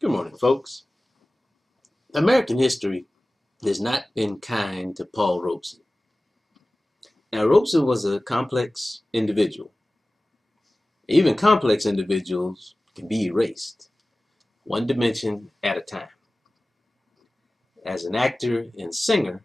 Good morning, folks. American history has not been kind to Paul Robeson. Now, Robeson was a complex individual. Even complex individuals can be erased, one dimension at a time. As an actor and singer,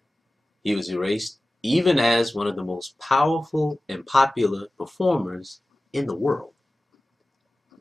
he was erased even as one of the most powerful and popular performers in the world.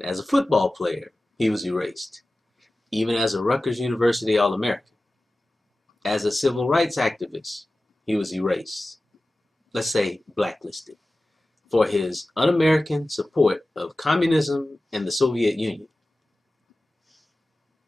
As a football player, he was erased even as a Rutgers University All American. As a civil rights activist, he was erased, let's say blacklisted, for his un American support of communism and the Soviet Union.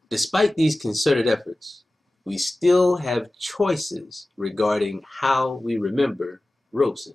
Despite these concerted efforts, we still have choices regarding how we remember Robeson.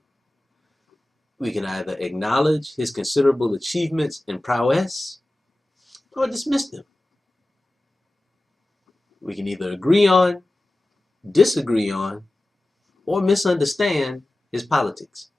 We can either acknowledge his considerable achievements and prowess or dismiss them we can either agree on, disagree on, or misunderstand his politics.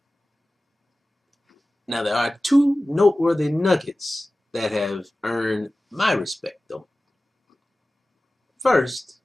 Now, there are two noteworthy nuggets that have earned my respect, though. First,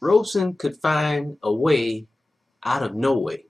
Robeson could find a way out of no way.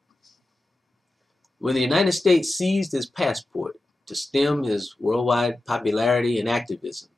When the United States seized his passport to stem his worldwide popularity and activism,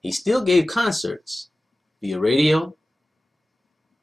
he still gave concerts via radio,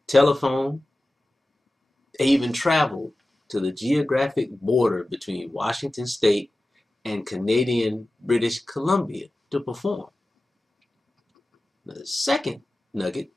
telephone. They even traveled to the geographic border between Washington State and Canadian British Columbia to perform. The second nugget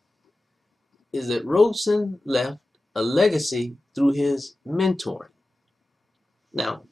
is that Robeson left a legacy through his mentoring. Now,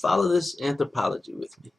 follow this anthropology with me.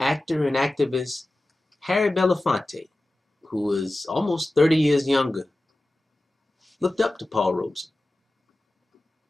Actor and activist Harry Belafonte who was almost 30 years younger, looked up to Paul Robeson.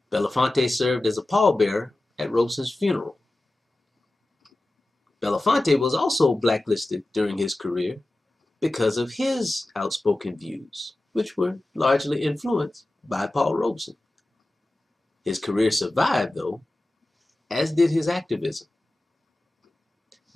Belafonte served as a pallbearer at Robeson's funeral. Belafonte was also blacklisted during his career because of his outspoken views, which were largely influenced by Paul Robeson. His career survived, though, as did his activism.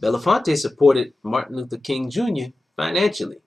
Belafonte supported Martin Luther King Jr. financially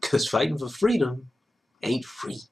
because fighting for freedom ain't free.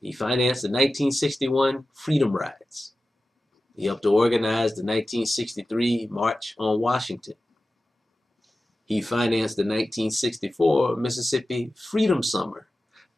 He financed the 1961 Freedom Rides. He helped to organize the 1963 March on Washington. He financed the 1964 Mississippi Freedom Summer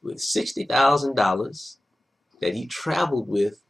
with $60,000 that he traveled with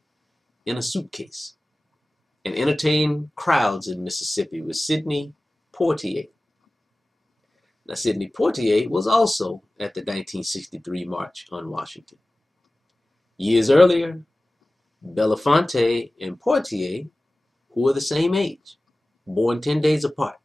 in a suitcase and entertained crowds in Mississippi with Sidney Poitier. Now, Sidney Poitier was also at the 1963 March on Washington. Years earlier, Belafonte and Poitier, who were the same age, born 10 days apart,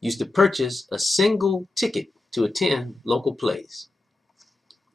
used to purchase a single ticket to attend local plays.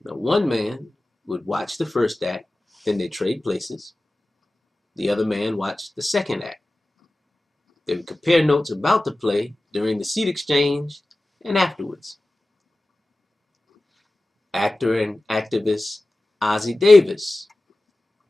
Now, one man would watch the first act, then they trade places. The other man watched the second act. They would compare notes about the play during the seat exchange and afterwards. Actor and activist Ossie Davis,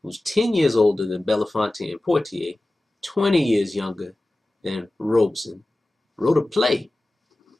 who's 10 years older than Belafonte and Poitier, 20 years younger than Robeson, wrote a play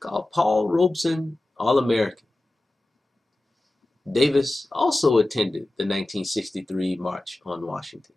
called Paul Robeson All American. Davis also attended the 1963 March on Washington.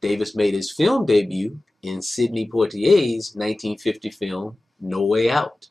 Davis made his film debut in Sidney Poitier's 1950 film No Way Out.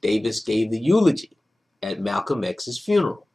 Davis gave the eulogy at Malcolm X's funeral.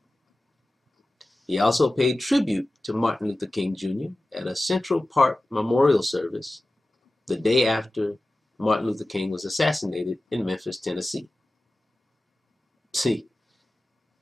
He also paid tribute to Martin Luther King Jr. at a Central Park memorial service the day after Martin Luther King was assassinated in Memphis, Tennessee. See,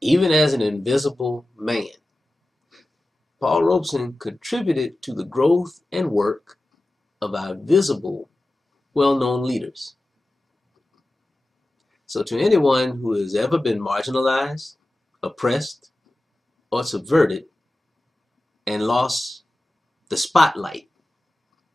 even as an invisible man, Paul Robeson contributed to the growth and work of our visible, well-known leaders. So to anyone who has ever been marginalized, oppressed, or subverted, and lost the spotlight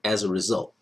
as a result,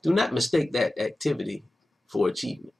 do not mistake that activity for achievement.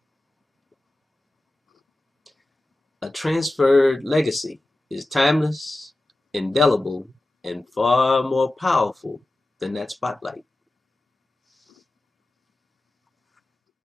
A transferred legacy is timeless indelible, and far more powerful than that spotlight.